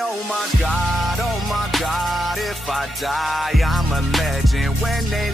Oh my God, oh my God, if I die, I'm a legend. When they